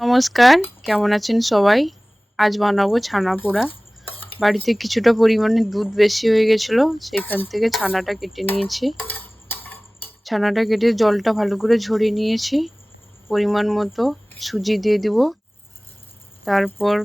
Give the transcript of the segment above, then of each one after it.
নমস্কার, কেমন আছেন সবাই? আজ বানাবো ছানা পোড়া। বাড়িতে কিছুটা পরিমাণে দুধ বেশি হয়ে গেছিল, সেখান থেকে ছানাটা কেটে নিয়েছি। ছানাটা কেটে জলটা ভালো করে ঝরিয়ে নিয়েছি। পরিমাণ মতো সুজি দিয়ে দিব। তারপর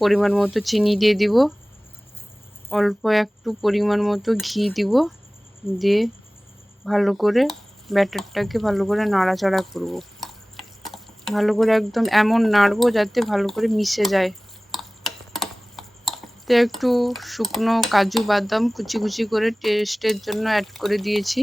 পরিমাণ মতো চিনি দিয়ে দিব। অল্প একটু পরিমাণ মতো ঘি দিব। দিয়ে ভালো করে ব্যাটারটাকে ভালো করে নাড়াচাড়া করব। ভালো করে একদম এমন নাড়বো যাতে ভালো করে মিশে যায়। তো একটু শুকনো কাজু বাদাম কুচি কুচি করে টেস্টের জন্য অ্যাড করে দিয়েছি।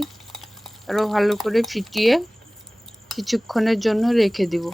আরও ভালো করে ফিটিয়ে কিছুক্ষণের জন্য রেখে দিব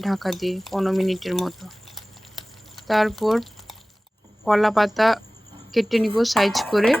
ঢাকা দিয়ে পনেরো মিনিটের মতো। তারপর কলা পাতা কেটে নিব সাইজ করে।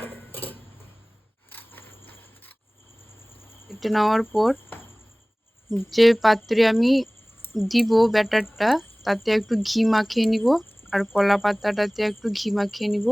কেটে নেওয়ার পর যে পাত্রে আমি দিব ব্যাটারটা, তাতে একটু ঘি মাখিয়ে নিব, আর কলা পাতাটাতে একটু ঘি মাখিয়ে নিব।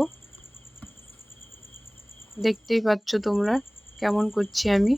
দেখতেই পাচ্ছ তোমরা কেমন করছি আমি।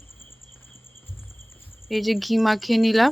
এই যে ঘি মাখিয়ে নিলাম।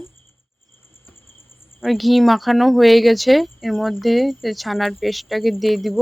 আর ঘি মাখানো হয়ে গেছে, এর মধ্যে ছানার পেস্টটাকে দিয়ে দিব।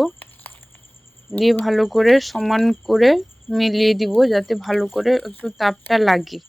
দিয়ে ভালো করে সমান করে মিলিয়ে দিব, যাতে ভালো করে একটু তাপটা লাগে।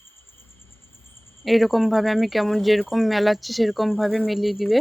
এইরকমভাবে আমি কেমন যেরকম মেলাচ্ছি সেরকমভাবে মিলিয়ে দিবে।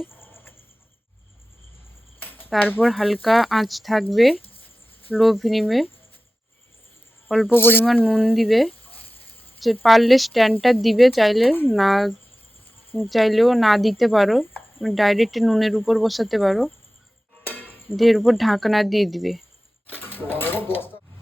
তারপর হালকা আঁচ থাকবে লো ফ্লেমে অল্প পরিমাণ নুন দিবে। যে পারলে স্ট্যান্ডটা দিবে চাইলে না, চাইলেও না দিতে পারো, ডাইরেক্ট নুনের উপর বসাতে পারো। দিয়ে এর উপর ঢাকনা দিয়ে দিবে।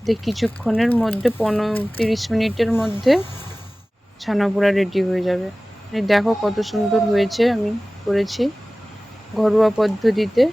দিয়ে কিছুক্ষণের মধ্যে, পনেরো তিরিশ মিনিটের মধ্যে ছানা পোড়া রেডি হয়ে যাবে। দেখো কত সুন্দর হয়েছে, আমি করেছি। ঘরোয়া পদ্ধতিতে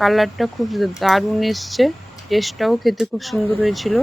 কালারটা খুব দারুণ এসছে। টেস্টটাও খেতে খুব সুন্দর হয়েছিল।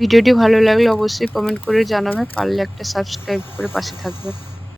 ভিডিওটি ভালো লাগলে অবশ্যই কমেন্ট করে জানাবে, পারলে একটা সাবস্ক্রাইব করে পাশে থাকবে।